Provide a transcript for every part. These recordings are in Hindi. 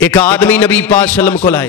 एक आदमी नबी पाक सल्लम को लाए।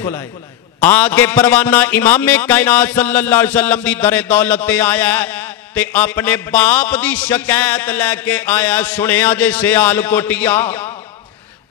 आके परवाना इमामे कायनात सल्लल्लाहु अलैहि वसल्लम दी दरे दौलत ते आया है, ते अपने बाप दी शिकायत लेके आया सुनिया जे सियाल कोटिया।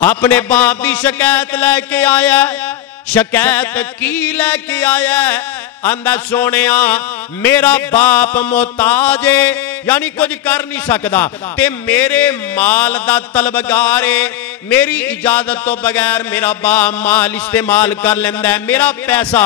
अपने बाप दी शिकायत लेके आया शिकायत की लेके आया आंदा सोने मेरा बाप मोहताज है, यानी कुछ कर नहीं सकता ते मेरे माल दा तलबगार है, मेरी इजाज़त तो बगैर मेरा बाप माल इस्तेमाल कर लेंदा है, मेरा पैसा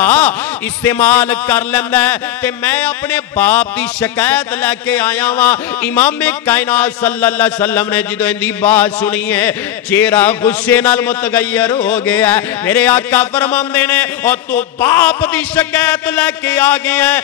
इस्तेमाल कर लेंदा है। ते मैं अपने बाप की शिकायत लेके आया वा। इमामे कायनात सल्लल्लाहु अलैहि वसल्लम ने जो इनकी बात सुनी है, चेहरा गुस्से नाल मुतगैर हो गया है। मेरे आका फरमांदे ने, और तू बाप की शिकायत लेके आ गया है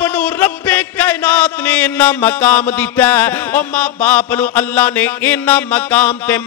बाप कायनात ने इन्ना मकाम दिता है। ओ माँ बाप अल्लाह ने इन्ना मकाम ते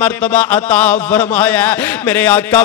अता फरमाया मेरे आका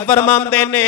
ने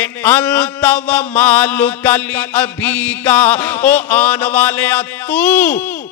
ओ आन वाले तू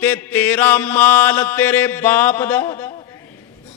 ते तेरा माल तेरे बाप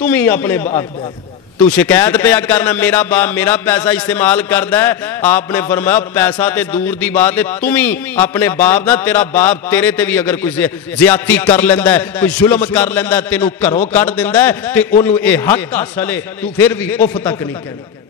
तुम ही अपने बाप दा तू शिकायत पे करना, मेरा बाप मेरा पैसा इस्तेमाल करता है। आपने फरमाया, पैसा ते दूर दी बात है तुम ही अपने बाप ना तेरा बाप तेरे ते भी अगर कुछ ज्यादती कर लेंदा कोई जुल्म कर लेंदा है घरों कड़ दिंदा है, ते ओनू ए हक हासिल है, तू फिर भी उफ तक नहीं कहना।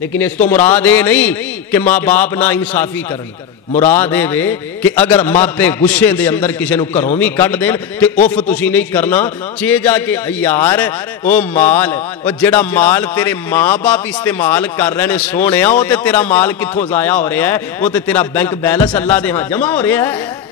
लेकिन इस तो मुराद ये नहीं कि माँ बाप ना इंसाफी कर मुराद ये कि अगर मापे गुस्से दे अंदर किसी घरों भी कट देन, ते उफ तुसी नहीं करना। चे जाके यार, ओ माल, ओ जेड़ा माल तेरे माँ बाप इस्तेमाल कर रहे ने, सोने ओ ते तेरा माल कितों जाया हो रहा है? ओ ते तेरा बैंक बैलेंस अल्लाह दे हाँ जमा हो रहा है।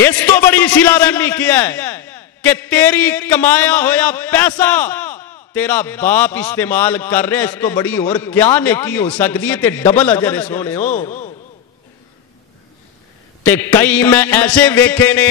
इस तो बड़ी शिला रहमी की है कि तेरी कमाया होया पैसा तेरा बाप इस्तेमाल कर रहा है इस तो बड़ी और क्या नेकी हो सकती है? ते डबल अजर सोने हो। ते कई मैं ऐसे वेखे ने,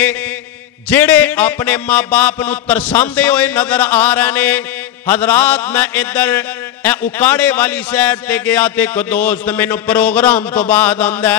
जेड़े अपने माँ बाप नरसाते हुए नज़र आ रहे ने। हजरात, मैं इधर उकाड़े वाली साइड ते गया ते एक दोस्त मेनू प्रोग्राम तो बाद आंदा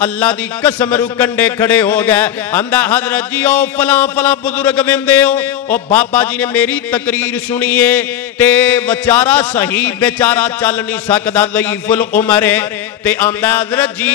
अल्लाह दी कसम रू कंडे खड़े हो गए। आंदा हज़रत जी ओ फला फला बुज़ुर्ग वेंदे हो। ओ बाबा जी ने मेरी तकरीर सुनिए ते बेचारा सही, बेचारा चल नहीं सकदा, ज़ईफुल उमर है। ते आंदा हज़रत जी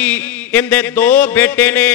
इंदे दो बेटे ने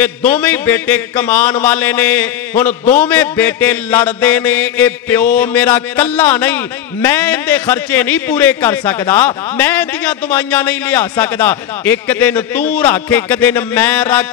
ते दोवें बेटे कमान वाले ने, हुन दोवें बेटे लड़दे ने, ए प्यो मेरा कल्ला नहीं, मैं इनके खर्चे नहीं पूरे कर सकता मैं इंदियाँ दवाइयाँ नहीं लिया सकता एक दिन तू रख, एक दिन मैं रख,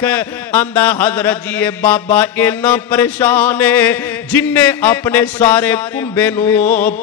आंदा हज़रत जी बाबा इना परेशान है, जिन्ने अपने सारे कुंबे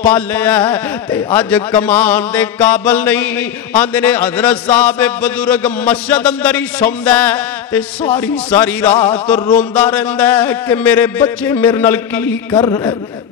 पालिया ते अज कमान दे काबल नहीं। आंदे ने हज़रत साहब बुज़ुर्ग मस्जिद अंदर ही सौंदा ते सारी सारी रात रोंदा रहंदा है कि मेरे बच्चे मेरे नाल की कर रहे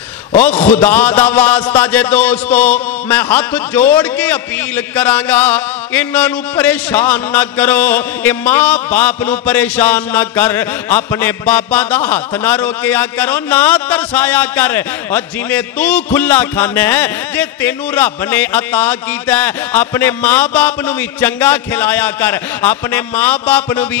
ओ खुदा दा वास्ता जे दोस्तों मैं हाथ जोड़ के अपील करांगा इन्हों परेशान ना करो ये माँ बाप न परेशान ना कर, अपने बाबा दा हाथ ना रोकया करो, ना तरसाया कर। और जिमें तू खुला खाना है, जे तेनू रब ने अता किया अपने माँ बाप न भी चंगा खिलाया कर, अपने माँ बाप न भी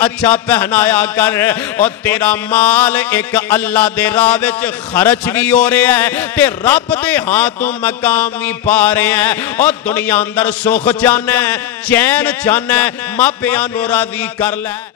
अच्छा पहनाया कर। और तेरा माल एक अल्लाह दे राह खर्च भी हो रहा है, ते रब दे हाथ मकाम भी पा रहे हैं। और दुनिया अंदर सुख चाहना चैन चाहना मापिया राज़ी कर लै।